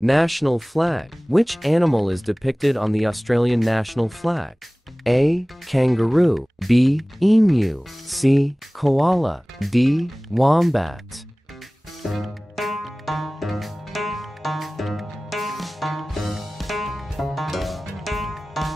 National flag. Which animal is depicted on the Australian national flag? A. Kangaroo. B. Emu. C. Koala. D. Wombat.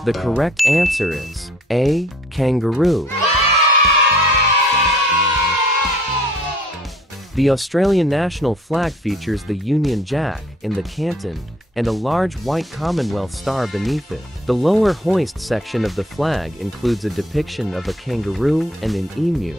The correct answer is A. Kangaroo. The Australian national flag features the Union Jack in the canton and a large white Commonwealth star beneath it. The lower hoist section of the flag includes a depiction of a kangaroo and an emu,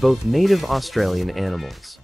both native Australian animals.